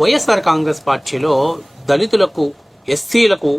వైఎస్ఆర్ కాంగ్రెస్ పార్టీలో దళితులకు ఎస్సీలకు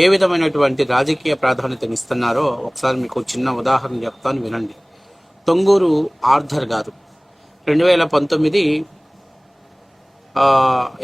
ఏ విధమైనటువంటి రాజకీయ ప్రాధాన్యతను ఇస్తున్నారో ఒకసారి మీకు చిన్న ఉదాహరణ చెప్తాను వినండి. తొంగూరు ఆర్థర్ గారు. రెండు వేల పంతొమ్మిది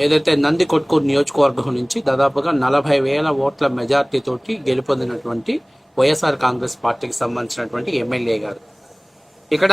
ఏదైతే నంది కొట్కూరు నియోజకవర్గం నుంచి దాదాపుగా నలభై వేల ఓట్ల మెజార్టీతోటి గెలుపొందినటువంటి వైఎస్ఆర్ కాంగ్రెస్ పార్టీకి సంబంధించినటువంటి ఎమ్మెల్యే గారు. ఇక్కడ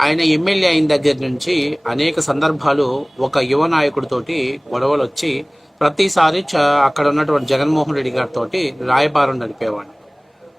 ఆయన ఎమ్మెల్యే అయిన దగ్గర నుంచి అనేక సందర్భాలు ఒక యువ నాయకుడితోటి గొడవలు వచ్చి ప్రతిసారి చ- అక్కడ ఉన్నటువంటి జగన్మోహన్ రెడ్డి గారితో రాయబారం నడిపేవాడు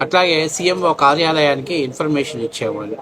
అట్లాగే సీఎంఓ కార్యాలయానికి ఇన్ఫర్మేషన్ ఇచ్చేవాడు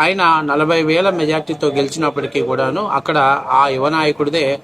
ఆయన నలభై వేల మెజార్టీతో గెలిచినప్పటికీ కూడాను అక్కడ ఆ యువ నాయకుడిదే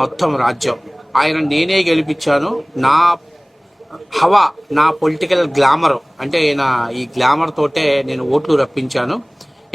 మొత్తం రాజ్యం. ఆయన నేనే గెలిపించాను. నా హవా నా పొలిటికల్ గ్లామర్ అంటే నా ఈ గ్లామర్ తోటే నేను ఓట్లు రప్పించాను.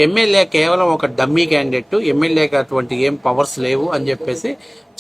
ఎమ్మెల్యే కేవలం ఒక డమ్మీ క్యాండిడేట్ ఎమ్మెల్యేకి అటువంటి ఏం పవర్స్ లేవు అని చెప్పేసి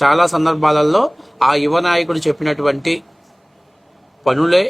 చాలా సందర్భాలలో ఆ యువ నాయకుడు చెప్పినటువంటి పనులే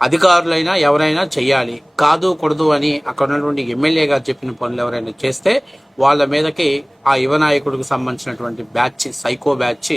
అధికారులైనా ఎవరైనా చెయ్యాలి. కాదు కూడదు అని అక్కడ ఉన్నటువంటి ఎమ్మెల్యే గారు చెప్పిన పనులు ఎవరైనా చేస్తే వాళ్ళ మీదకి ఆ యువ నాయకుడికి సంబంధించినటువంటి బ్యాచ్ సైకో బ్యాచ్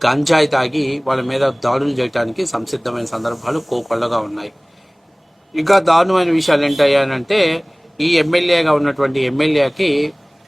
గంజాయి తాగి వాళ్ళ మీద దాడులు చేయడానికి సంసిద్ధమైన సందర్భాలు కోకొల్లగా ఉన్నాయి. ఇంకా దారుణమైన విషయాలు ఏంటయ్యానంటే ఈ ఎమ్మెల్యేగా ఉన్నటువంటి ఎమ్మెల్యేకి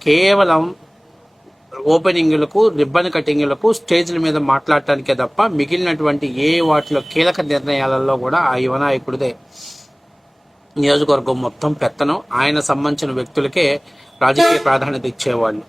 కేవలం ఓపెనింగ్లకు రిబ్బన్ కటింగ్లకు స్టేజ్ల మీద మాట్లాడటానికే తప్ప మిగిలినటువంటి ఏ వాటిలో కీలక నిర్ణయాలలో కూడా ఆ యువ నాయకుడిదే. నియోజకవర్గం మొత్తం పెత్తనం. ఆయన సంబంధించిన వ్యక్తులకే రాజకీయ ప్రాధాన్యత ఇచ్చేవాళ్ళు.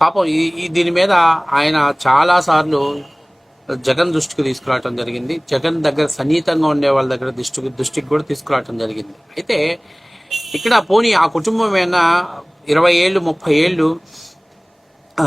పాపం ఈ ఈ దీని మీద ఆయన చాలాసార్లు జగన్ దృష్టికి తీసుకురావటం జరిగింది. జగన్ దగ్గర సన్నిహితంగా ఉండే వాళ్ళ దగ్గర దృష్టికి దృష్టికి కూడా తీసుకురావటం జరిగింది. అయితే ఇక్కడ పోనీ ఆ కుటుంబం ఏమైనా ఇరవై ఏళ్ళు ముప్పై ఏళ్ళు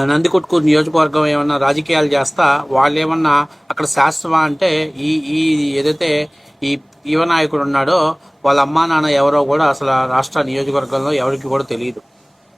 నందికొట్కూరు నియోజకవర్గం ఏమన్నా రాజకీయాలు చేస్తా వాళ్ళు ఏమన్నా అక్కడ శాస్త్రమా అంటే ఈ ఈ ఏదైతే ఈ యువ నాయకుడు ఉన్నాడో వాళ్ళ అమ్మా నాన్న ఎవరో కూడా అసలు రాష్ట్ర నియోజకవర్గంలో ఎవరికి కూడా తెలియదు.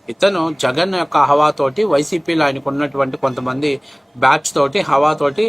ఇతను జగన్ యొక్క హవాతోటి వైసీపీలో ఆయనకు ఉన్నటువంటి కొంతమంది బ్యాచ్ తోటి హవాతోటి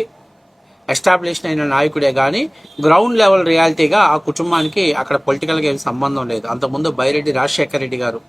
ఎస్టాబ్లిష్ అయిన నాయకుడే కానీ గ్రౌండ్ లెవెల్ రియాలిటీగా ఆ కుటుంబానికి అక్కడ పొలిటికల్గా ఏం సంబంధం లేదు. అంతకుముందు బైరెడ్డి రాజశేఖర రెడ్డి గారు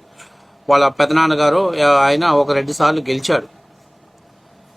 వాళ్ళ పెదనాన్నగారు ఆయన ఒక రెండు సార్లు గెలిచాడు.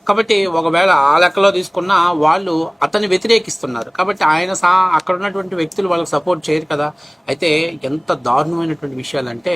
కాబట్టి ఒకవేళ ఆ లెక్కలో తీసుకున్న వాళ్ళు అతన్ని వ్యతిరేకిస్తున్నారు. కాబట్టి ఆయన సా అక్కడ ఉన్నటువంటి వ్యక్తులు వాళ్ళకి సపోర్ట్ చేయరు కదా. అయితే ఎంత దారుణమైనటువంటి విషయాలంటే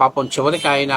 పాపం చివరికి ఆయన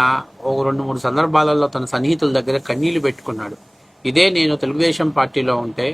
ఒక రెండు మూడు సందర్భాలలో తన సన్నిహితుల దగ్గర కన్నీళ్ళు పెట్టుకున్నాడు. ఇదే నేను తెలుగుదేశం పార్టీలో ఉంటే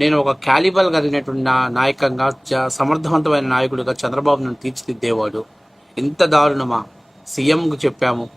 నేను ఒక క్యాలిబల్ కలిగినటువంటి నా- నాయకంగా జ- సమర్థవంతమైన నాయకుడిగా చంద్రబాబు నన్ను తీర్చిదిద్దేవాడు. ఎంత దారుణమా? సీఎంకు చెప్పాము.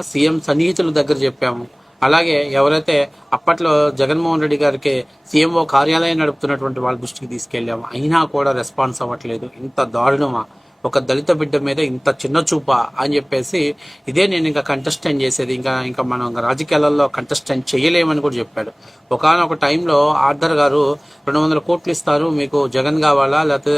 సీఎం సన్నిహితుల దగ్గర చెప్పాము. అలాగే ఎవరైతే అప్పట్లో జగన్మోహన్ రెడ్డి గారికి సీఎంఓ కార్యాలయం నడుపుతున్నటువంటి వాళ్ళ దృష్టికి తీసుకెళ్ళాము. అయినా కూడా రెస్పాన్స్ అవ్వట్లేదు. ఇంత దారుణమా? ఒక దళిత బిడ్డ మీద ఇంత చిన్న చూపా అని చెప్పేసి ఇదే నేను ఇంకా కంటెస్టెంట్ చేసేది. ఇంకా ఇంకా మనం రాజకీయాలలో కంటెస్టెంట్ చేయలేమని కూడా చెప్పాడు. ఒకనొక టైంలో ఆర్డర్ గారు రెండు వందల కోట్లు ఇస్తారు మీకు జగన్ కావాలా? లేకపోతే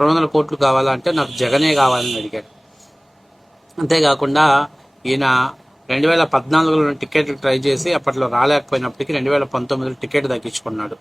రెండు వందల కోట్లు కావాలా అంటే నాకు జగనే కావాలని అడిగాడు. అంతేకాకుండా ఈయన రెండు వేల పద్నాలుగులో టికెట్ ట్రై చేసి అప్పట్లో రాలేకపోయినప్పటికీ రెండు వేల పంతొమ్మిదిలో టికెట్ దక్కించుకున్నాడు.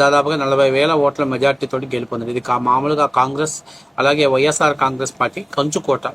దాదాపుగా నలభై వేల ఓట్ల మెజార్టీతో గెలుపొందింది. ఇది కా మామూలుగా కాంగ్రెస్ అలాగే వైఎస్ఆర్ కాంగ్రెస్ పార్టీ కంచుకోట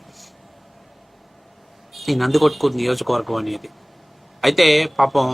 ఈ నందికొట్కూరు నియోజకవర్గం అనేది. అయితే పాపం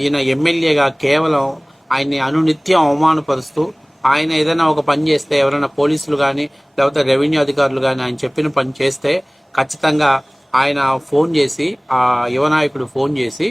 ఈయన ఎమ్మెల్యేగా కేవలం ఆయన్ని అనునిత్యం అవమానపరుస్తూ ఆయన ఏదైనా ఒక పని చేస్తే ఎవరైనా పోలీసులు కానీ లేకపోతే రెవెన్యూ అధికారులు కానీ ఆయన చెప్పిన పని చేస్తే ఖచ్చితంగా ఆయన ఫోన్ చేసి ఆ యువ నాయకుడు ఫోన్ చేసి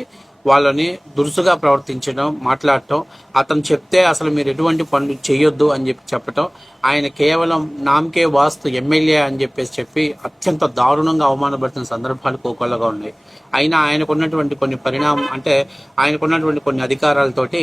వాళ్ళని దురుసుగా ప్రవర్తించడం మాట్లాడటం అతను చెప్తే అసలు మీరు ఎటువంటి పనులు చేయొద్దు అని చెప్పి చెప్పటం ఆయన కేవలం నామకే వాస్తు ఎమ్మెల్యే అని చెప్పేసి చెప్పి అత్యంత దారుణంగా అవమానపడుతున్న సందర్భాలు కోకొల్లగా ఉన్నాయి. అయినా ఆయనకున్నటువంటి కొన్ని పరిణామం అంటే ఆయనకున్నటువంటి కొన్ని అధికారాలతోటి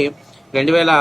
రెండు వేల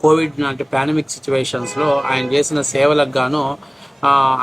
కోవిడ్ లాంటి పాండమిక్ సిచ్యువేషన్స్లో ఆయన చేసిన సేవలకు గాను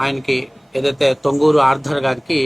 ఆయనకి ఏదైతే తొంగూరు ఆర్థర్ గారికి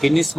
గిన్నిస్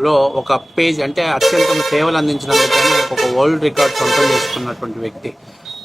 లో ఒక పేజ్ అంటే అత్యంత సేవలు అందించిన ఒక వరల్డ్ రికార్డ్ సొంతం చేసుకున్నటువంటి వ్యక్తి.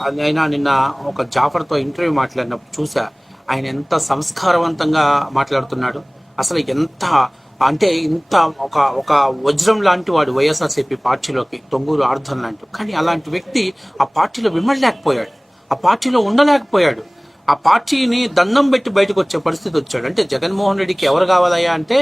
అది అయినా నిన్న ఒక జాఫర్తో ఇంటర్వ్యూ మాట్లాడినప్పుడు చూసా ఆయన ఎంత సంస్కారవంతంగా మాట్లాడుతున్నాడు. అసలు ఎంత అంటే ఇంత ఒక ఒక వజ్రం లాంటి వాడు వైఎస్ఆర్సీపీ పార్టీలోకి తొంగూరు ఆర్ధన్ లాంటి. కానీ అలాంటి వ్యక్తి ఆ పార్టీలో విమడలేకపోయాడు ఆ పార్టీలో ఉండలేకపోయాడు. ఆ పార్టీని దండం పెట్టి బయటకు వచ్చే పరిస్థితి వచ్చాడు. అంటే జగన్మోహన్ రెడ్డికి ఎవరు కావాలయ్యా అంటే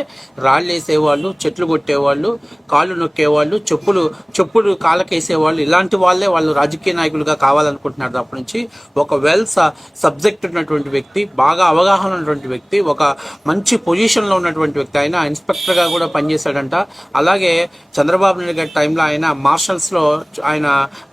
రాళ్ళు వేసేవాళ్ళు చెట్లు కొట్టేవాళ్ళు కాళ్ళు నొక్కేవాళ్ళు చెప్పులు చెప్పులు కాళ్ళకేసేవాళ్ళు ఇలాంటి వాళ్ళే వాళ్ళు రాజకీయ నాయకులుగా కావాలనుకుంటున్నారు అప్పటి నుంచి ఒక వెల్ సబ్జెక్ట్ ఉన్నటువంటి వ్యక్తి బాగా అవగాహన ఉన్నటువంటి వ్యక్తి ఒక మంచి పొజిషన్లో ఉన్నటువంటి వ్యక్తి ఆయన ఇన్స్పెక్టర్గా కూడా పనిచేశాడంట. అలాగే చంద్రబాబు నాయుడు గారి టైంలో ఆయన మార్షల్స్లో ఆయన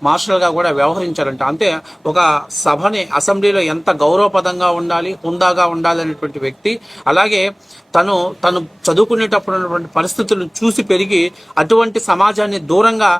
మార్షల్గా కూడా వ్యవహరించారంట. అంతే ఒక సభని అసెంబ్లీలో ఎంత గౌరవపదంగా ఉండాలి హుందాగా ఉండాలి అనేటువంటి వ్యక్తి. అలాగే తను తను చదువుకునేటప్పుడు ఉన్నటువంటి పరిస్థితులు చూసి పెరిగి అటువంటి సమాజాన్ని దూరంగా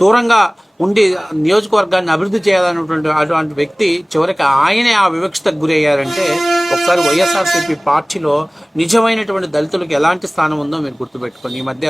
దూరంగా ఉండి నియోజకవర్గాన్ని అభివృద్ధి చేయాలనేటువంటి అటువంటి వ్యక్తి చివరికి ఆయనే ఆ వివక్షతకు గురయ్యారంటే ఒకసారి వైఎస్ఆర్సీపీ పార్టీలో నిజమైనటువంటి దళితులకు ఎలాంటి స్థానం ఉందో మీరు గుర్తుపెట్టుకోండి. ఈ మధ్య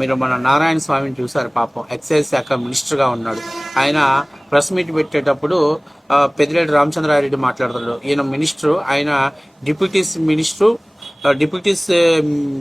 మీరు మన నారాయణ స్వామిని చూశారు పాపం. ఎక్సైజ్ శాఖ మినిస్టర్గా ఉన్నాడు. ఆయన ప్రెస్ మీట్ పెట్టేటప్పుడు పెద్దిరెడ్డి రామచంద్రారెడ్డి మాట్లాడుతున్నాడు. ఈయన మినిస్టరు ఆయన deputy minister deputy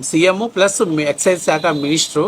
CM plus excise శాఖ మినిస్టరు.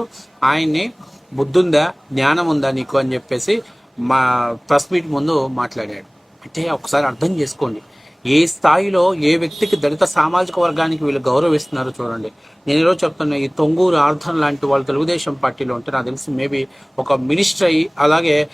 ఆయన్ని బుద్ధుందా? జ్ఞానం ఉందా నీకు? అని చెప్పేసి మా ప్రెస్ మీట్ ముందు మాట్లాడాడు. అంటే ఒకసారి అర్థం చేసుకోండి. ఏ స్థాయిలో ఏ వ్యక్తికి దళిత సామాజిక వర్గానికి వీళ్ళు గౌరవిస్తున్నారో చూడండి. నేను ఈరోజు చెప్తున్నా ఈ తొంగూరు ఆర్థన్ లాంటి వాళ్ళు తెలుగుదేశం పార్టీలో ఉంటే నాకు తెలిసి మేబీ ఒక మినిస్టర్ అయ్యి అలాగే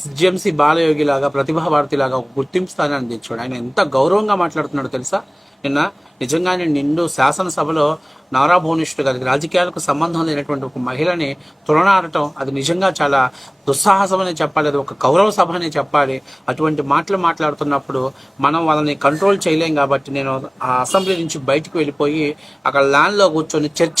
జిఎంసీ బాలయోగి లాగా ప్రతిభాభారతి లాగా ఒక గుర్తింపు స్థానాన్ని తెచ్చాడు. ఆయన ఎంత గౌరవంగా మాట్లాడుతున్నాడో తెలుసా? నిన్న నిజంగానే నిండు శాసనసభలో నారా భువనేశ్వర్ గారికి రాజకీయాలకు సంబంధం లేనటువంటి ఒక మహిళని తులనాడటం అది నిజంగా చాలా దుస్సాహసం అనే చెప్పాలి అది ఒక గౌరవ సభ అనే చెప్పాలి. అటువంటి మాటలు మాట్లాడుతున్నప్పుడు మనం వాళ్ళని కంట్రోల్ చేయలేం కాబట్టి నేను ఆ అసెంబ్లీ నుంచి బయటకు వెళ్ళిపోయి అక్కడ ల్యాండ్లో కూర్చొని చర్చ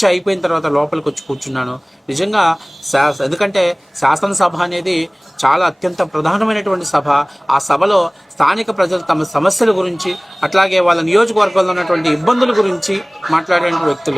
అయిపోయిన తర్వాత లోపలికి వచ్చి కూర్చున్నాను. నిజంగా శా ఎందుకంటే శాసనసభ అనేది చాలా అత్యంత ప్రధానమైనటువంటి సభ. ఆ సభలో స్థానిక ప్రజలు తమ సమస్యల గురించి అట్లాగే వాళ్ళ నియోజకవర్గంలో ఉన్నటువంటి ఇబ్బందుల గురించి మాట్లాడే వ్యక్తులు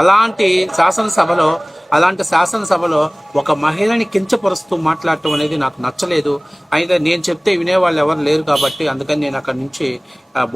అలాంటి శాసనసభలో అలాంటి శాసనసభలో ఒక మహిళని కించపరుస్తూ మాట్లాడటం అనేది నాకు నచ్చలేదు. అయితే నేను చెప్తే వినేవాళ్ళు ఎవరు లేరు కాబట్టి అందుకని నేను అక్కడి నుంచి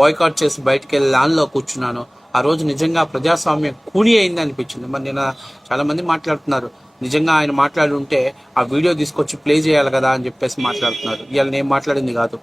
బాయ్కాట్ చేసి బయటికి వెళ్ళి ల్యాండ్లో కూర్చున్నాను. ఆ రోజు నిజంగా ప్రజాస్వామ్యం కూని అయింది అనిపించింది. మరి నేను చాలామంది మాట్లాడుతున్నారు. నిజంగా ఆయన మాట్లాడి ఉంటే ఆ వీడియో తీసుకొచ్చి ప్లే చేయాలి కదా అని చెప్పేసి మాట్లాడుతున్నారు. ఇవాళ నేను మాట్లాడింది కాదు.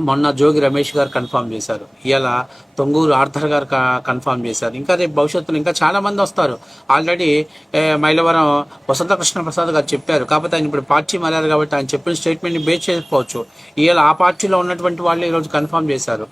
మొన్న జోగి రమేష్ గారు కన్ఫామ్ చేశారు. ఇవాళ తొంగూరు ఆర్థర్ గారు క- కన్ఫర్మ్ చేశారు. ఇంకా రేపు భవిష్యత్తులో ఇంకా చాలామంది వస్తారు. ఆల్రెడీ మైలవరం వసంతకృష్ణ ప్రసాద్ గారు చెప్పారు. కాకపోతే ఆయన ఇప్పుడు పార్టీ మారారు కాబట్టి ఆయన చెప్పిన స్టేట్మెంట్ని బేస్ చేసుకోవచ్చు. ఇవాళ ఆ పార్టీలో ఉన్నటువంటి వాళ్ళు ఈరోజు కన్ఫామ్ చేశారు.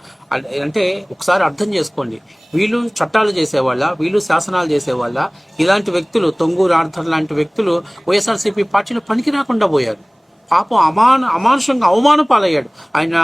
అంటే ఒకసారి అర్థం చేసుకోండి. వీళ్ళు చట్టాలు చేసేవాళ్ళ వీళ్ళు శాసనాలు చేసేవాళ్ళ ఇలాంటి వ్యక్తులు తొంగూరు ఆర్థర్ లాంటి వ్యక్తులు వైఎస్ఆర్సీపీ పార్టీలో పనికి రాకుండా పోయారు. పాపం అమాన అమానుషంగా అవమాన పాలయ్యాడు ఆయన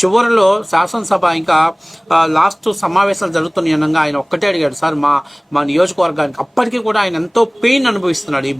చివరిలో శాసనసభ ఇంకా లాస్ట్ సమావేశాలు జరుగుతున్న అనగా ఆయన ఒక్కటే అడిగాడు సార్ మా మా నియోజకవర్గానికి అప్పటికీ కూడా ఆయన ఎంతో పెయిన్ అనుభవిస్తున్నాడు ఈ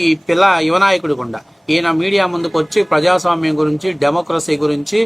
ఈ పిల్ల యువనాయకుడు గుండా. ఈయన మీడియా ముందుకు వచ్చి ప్రజాస్వామ్యం గురించి డెమోక్రసీ గురించి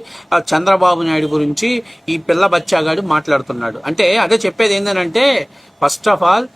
చంద్రబాబు నాయుడు గురించి ఈ పిల్ల బచ్చాగాడు మాట్లాడుతున్నాడు. అంటే అదే చెప్పేది ఏంటంటే ఫస్ట్ ఆఫ్ ఆల్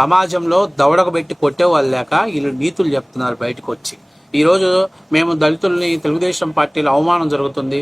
సమాజంలో దవడకబెట్టి కొట్టే వాళ్ళు లేక వీళ్ళు నీతులు చెప్తున్నారు బయటకు వచ్చి ఈరోజు మేము దళితుల్ని తెలుగుదేశం పార్టీలో అవమానం జరుగుతుంది.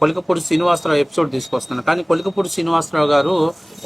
కొలికపూడి శ్రీనివాసరావు ఎపిసోడ్ తీసుకొస్తున్నాను. కానీ కొలికపూడి శ్రీనివాసరావు గారు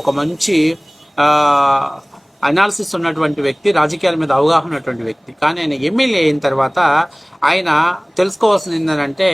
ఒక మంచి అనాలిసిస్ ఉన్నటువంటి వ్యక్తి రాజకీయాల మీద అవగాహన ఉన్నటువంటి వ్యక్తి. కానీ ఆయన ఎమ్మెల్యే అయిన తర్వాత ఆయన తెలుసుకోవాల్సింది ఏంటంటే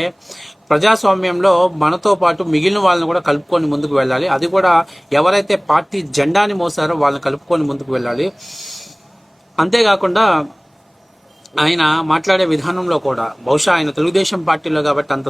ప్రజాస్వామ్యంలో మనతో పాటు మిగిలిన వాళ్ళని కూడా కలుపుకొని ముందుకు వెళ్ళాలి. అది కూడా ఎవరైతే పార్టీ జెండాని మోసారో వాళ్ళని కలుపుకొని ముందుకు వెళ్ళాలి. అంతేకాకుండా ఆయన మాట్లాడే విధానంలో కూడా బహుశా ఆయన తెలుగుదేశం పార్టీలో కాబట్టి అంత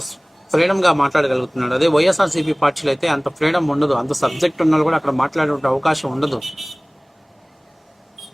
ఫ్రీడమ్గా మాట్లాడగలుగుతున్నాడు. అదే వైఎస్ఆర్సీపీ పార్టీలో అయితే అంత ఫ్రీడమ్ ఉండదు. అంత సబ్జెక్ట్ ఉన్న కూడా అక్కడ మాట్లాడే అవకాశం ఉండదు.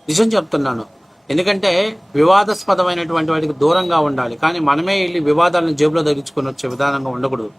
నిజం చెప్తున్నాను. ఎందుకంటే వివాదాస్పదమైనటువంటి వాటికి దూరంగా ఉండాలి. కానీ మనమే వెళ్ళి వివాదాలను జేబులో ధరించుకొని వచ్చే విధానంగా ఉండకూడదు.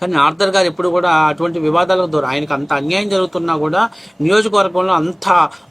కానీ ఆర్థర్ గారు ఎప్పుడు కూడా అటువంటి వివాదాలకు దూరం. ఆయనకు అంత అన్యాయం జరుగుతున్నా కూడా నియోజకవర్గంలో అంత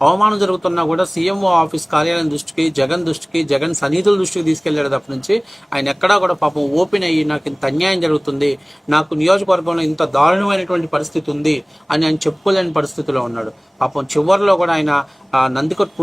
అవమానం జరుగుతున్నా కూడా సీఎంఓ ఆఫీస్ కార్యాలయం దృష్టికి జగన్ దృష్టికి జగన్ సన్నిధుల దృష్టికి తీసుకెళ్ళాడు తప్ప నుంచి ఆయన ఎక్కడా కూడా పాపం ఓపెన్ అయ్యి నాకు ఇంత అన్యాయం జరుగుతుంది నాకు నియోజకవర్గంలో ఇంత దారుణమైనటువంటి పరిస్థితి ఉంది అని ఆయన చెప్పుకోలేని పరిస్థితిలో ఉన్నాడు. పాపం చివరిలో కూడా ఆయన ఆ,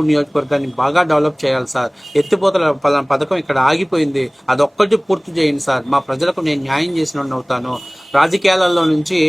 నియోజకవర్గాన్ని బాగా డెవలప్ చేయాలి సార్. ఎత్తిపోతల పలానా పథకం ఇక్కడ ఆగిపోయింది. అదొక్కటి పూర్తి చేయండి సార్. మా ప్రజలకు నేను న్యాయం చేసిన అవుతాను. రాజకీయాలలో నుంచి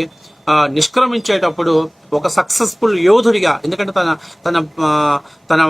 నిష్క్రమించేటప్పుడు ఒక సక్సెస్ఫుల్ యోధుడిగా ఎందుకంటే తన తన తన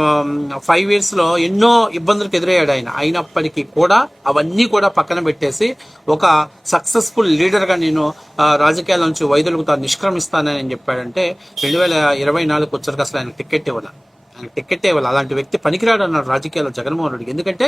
ఫైవ్ ఇయర్స్లో ఎన్నో ఇబ్బందులకు ఎదురయ్యాడు ఆయన. అయినప్పటికీ కూడా అవన్నీ కూడా పక్కన పెట్టేసి ఒక సక్సెస్ఫుల్ లీడర్గా నేను రాజకీయాల నుంచి వైదొలుగుతా నిష్క్రమిస్తానని చెప్పాడంటే రెండు వేల ఇరవై నాలుగు వచ్చరికి అసలు ఆయన టికెట్ ఇవ్వాలి. ఆయన టికెట్ ఇవ్వాలి. అలాంటి వ్యక్తి పనికిరాడు అన్నాడు రాజకీయాల్లో జగన్మోహన్ రెడ్డికి. ఎందుకంటే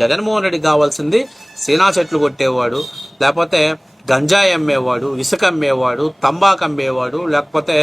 జగన్మోహన్ రెడ్డి కావాల్సింది సీనా చెట్లు కొట్టేవాడు లేకపోతే గంజాయి అమ్మేవాడు ఇసుక అమ్మేవాడు తంబాకు అమ్మేవాడు లేకపోతే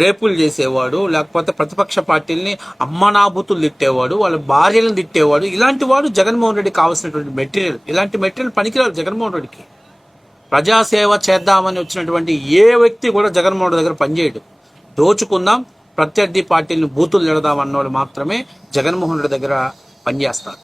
రేపులు చేసేవాడు లేకపోతే ప్రతిపక్ష పార్టీల్ని అమ్మనాభూతులు తిట్టేవాడు వాళ్ళ భార్యలను తిట్టేవాడు. ఇలాంటి వాడు జగన్మోహన్ రెడ్డి కావాల్సినటువంటి మెటీరియల్. ఇలాంటి మెటీరియల్ పనికిరాదు జగన్మోహన్ రెడ్డికి. ప్రజాసేవ చేద్దామని వచ్చినటువంటి ఏ వ్యక్తి కూడా జగన్మోహన్ రెడ్డి దగ్గర పనిచేయడు. దోచుకుందాం ప్రత్యర్థి పార్టీలను బూతులు నిడదామన్నోడు మాత్రమే జగన్మోహన్ రెడ్డి దగ్గర పనిచేస్తారు.